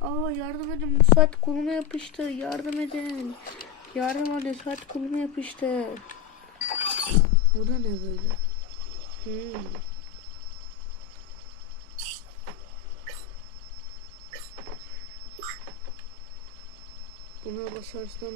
Aa yardım edin saat koluma yapıştı. Yardım edin. Yardım edin saat koluma yapıştı. Bu da ne böyle? Hmm. Buna basarsam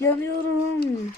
yanıyorum.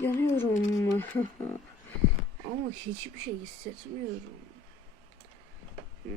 Yanıyorum. Ama hiçbir şey hissetmiyorum. Hmm,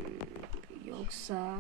Yoksa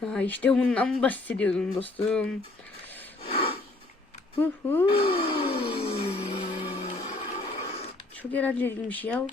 Ha işte bundan bahsediyordum dostum. Çok eğlenceliymiş ya.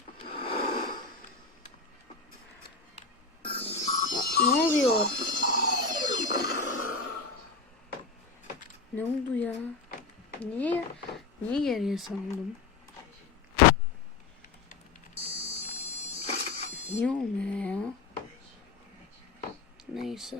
Ne oldu ya? Niye niye geriye sandım? Niye olmuyor ya? Neyse.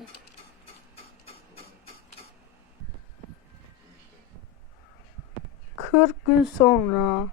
Kırk gün sonra.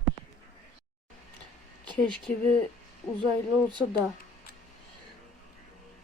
Keşke bir uzaylı olsa da.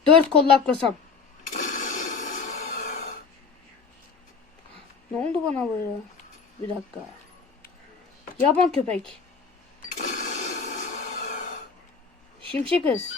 Dört kollaklasam. Ne oldu bana böyle? Bir dakika. Yaban köpek. Şimşek kız.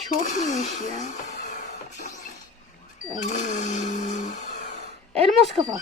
Çok iyiymiş ya. Elmas kafa.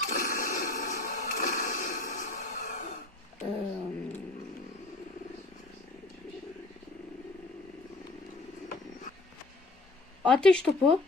Ateş topu.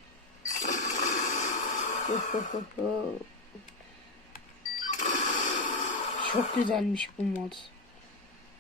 Çok güzelmiş bu mod.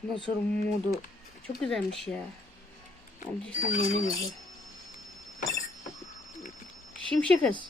Ondan sonra modu çok güzelmiş ya. Amcasının yeni gibi. Şimşek kız.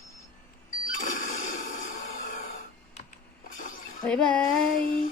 Bay bay.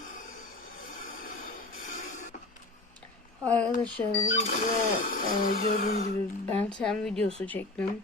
Arkadaşlar bugün size e, gördüğünüz gibi ben sen videosu çektim.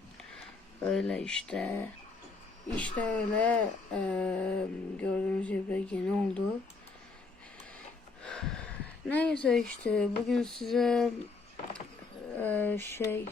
Öyle işte. İşte öyle e, gördüğünüz gibi yeni oldu. Neyse işte bugün size e, şey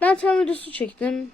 ben sen videosu çektim.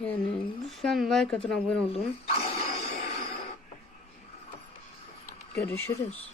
Yani lütfen like atın abone olun. Görüşürüz.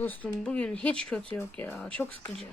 Dostum bugün hiç kötü yok ya. Çok sıkıcı.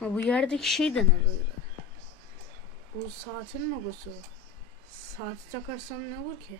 Ha, bu yerdeki şey de ne böyle? Bu saatin logosu. Saati takarsan ne olur ki?